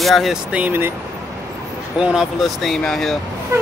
We out here steaming it, blowing off a little steam out here.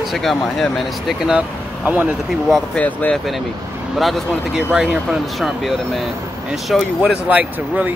Check out my hair, man. It's sticking up. I wanted the people walking past laughing at me. But I just wanted to get right here in front of the Trump building, man, and show you what it's like to really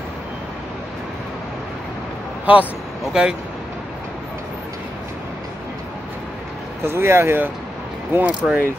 hustle, okay? Because we out here going crazy.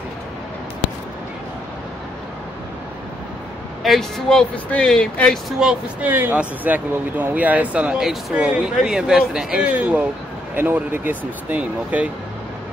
H2O for Steem. H2O for Steem. That's exactly what we're doing. We out here selling H2O. We, we invested in H2O in order to get some Steem, okay?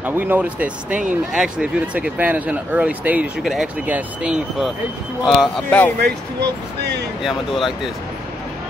Now we noticed that Steem actually, if you'd have took advantage in the early stages, you could actually get Steem for uh, about. H2O for Steem. Yeah, I'm gonna do it like this.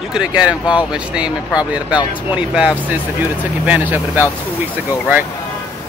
You could have got involved in Steem and probably at about 25 cents if you'd have took advantage of it about two weeks ago, right?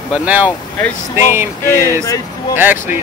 But now h Steem is actually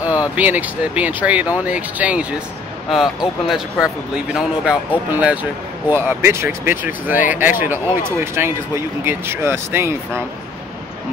uh, being uh, being traded on the exchanges, uh, Open Ledger preferably. If you don't know about Open Ledger or uh, Bittrex, Bittrex is actually the only two exchanges where you can get uh, Steem from.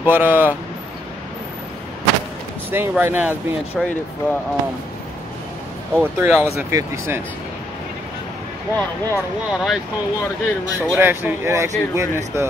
But uh, Steem right now is being traded for um, over three dollars and fifty cents. Water, water, water, ice cold water, Gatorade. So it actually it actually witnessed a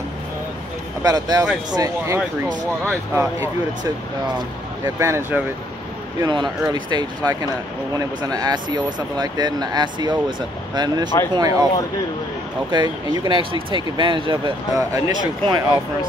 about a thousand percent increase uh, if you would have took um, advantage of it you know, in the early stages, like in a when it was in an ICO or something like that. And the ICO is a, an initial point offer. Okay, and you can actually take advantage of an uh, initial point offerings.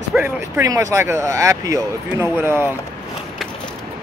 It's pretty, it's pretty much like a, a IPO. If you know what, um,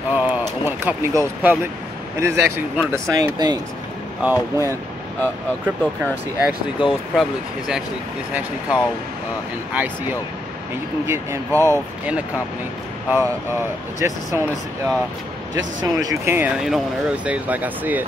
uh, when a company goes public, it is actually one of the same things. Uh, when a, a, cryptocurrency actually goes public, is actually it's actually called uh, an ICO, and you can get involved in the company uh, uh, just as soon as uh, just as soon as you can. You know, in the early stages, like I said,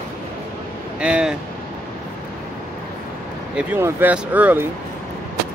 and if you invest early,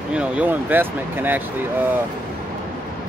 you know your investment can actually, uh,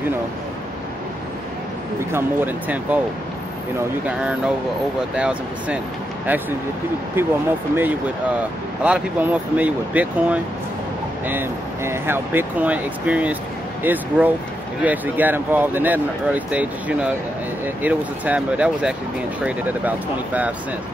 you know, become more than tenfold. You know, you can earn over over a thousand percent. Actually, people, people are more familiar with uh, a lot of people are more familiar with Bitcoin and and how Bitcoin experienced its growth if you actually got involved in that in the early stages, you know, it, it was a time where that was actually being traded at about 25 cents.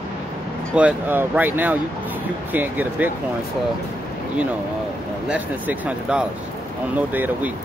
But uh, right now, you you can't get a Bitcoin for, you know, uh, uh less than $600 on no day of the week.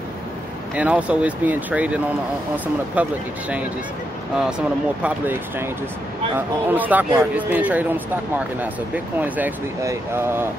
And also, it's being traded on on, on some of the public exchanges, uh, some of the more popular exchanges uh, on the stock market. It's being traded on the stock market now. So Bitcoin is actually a uh,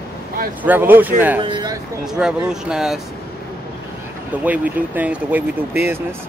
revolutionized. It's revolutionized the way we do things, the way we do business.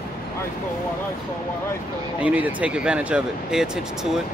And you need to take advantage of it. Pay attention to it.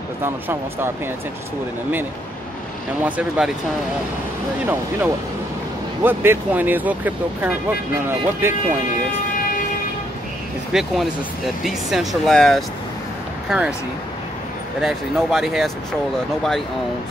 Because Donald Trump won't start paying attention to it in a minute. And once everybody turns uh, you know, you know what what Bitcoin is, what cryptocurrency what no no what Bitcoin is is Bitcoin is a, a decentralized currency that actually nobody has control of, nobody owns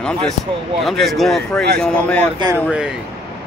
and I'm just, I'm just going crazy Ice on my man. Gatorade.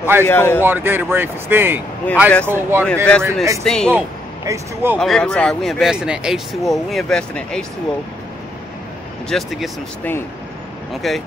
Ice cold water Gatorade for Steem. We Ice cold water we investing in Steem. H2O. H2O. Oh, I'm sorry. We investing in H2O. We invested in H2O just to get some Steem. Okay.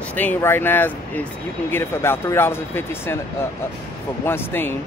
Steem right now is, is you can get it for about three dollars and fifty cent uh, uh, for one Steem,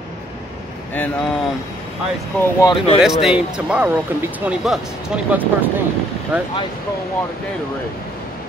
and um. Ice cold water. You know Gatorade. that Steem tomorrow can be twenty bucks. Twenty bucks per Steem, right? Ice cold water Gatorade.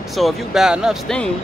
So if you buy enough Steem,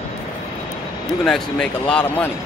you can actually make a lot of money.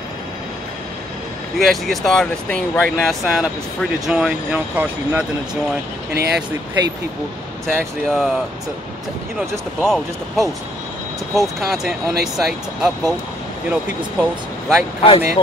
You can actually get started at Steem right now. Sign up. It's free to join. It don't cost you nothing to join. And they actually pay people to actually, uh, to, to you know, just to blog, just to post, to post content on their site, to upvote, you know, people's posts, like, comment,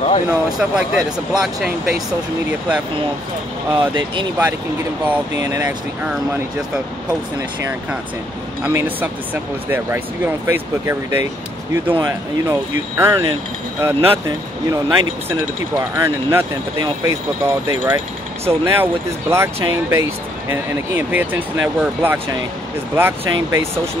you know, and stuff like that. It's a blockchain-based social media platform uh, that anybody can get involved in and actually earn money just for posting and sharing content. I mean, it's something simple as that, right? So you get on Facebook every day, you're doing, you know, you're earning uh, nothing. You know, 90% of the people are earning nothing, but they on Facebook all day, right? So now with this blockchain-based, and, and, again, pay attention to that word blockchain, this blockchain-based social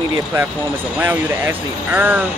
media platform is allowing you to actually earn,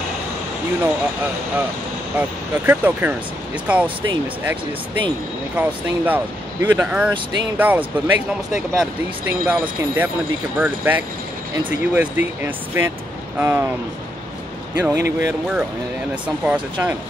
you know, a, a, a, a cryptocurrency. It's called Steem. It's actually it's Steem. They call it Steem dollars. You get to earn Steem dollars, but make no mistake about it, these Steem dollars can definitely be converted back into USD and spent, um, you know, anywhere in the world and, in some parts of China.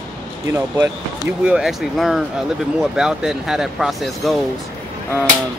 You know, but you will actually learn a little bit more about that and how that process goes. Um,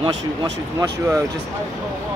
once you once you once you uh, just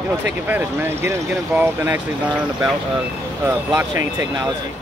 you know take advantage, man, get in, get involved and actually learn about uh, uh, blockchain technology.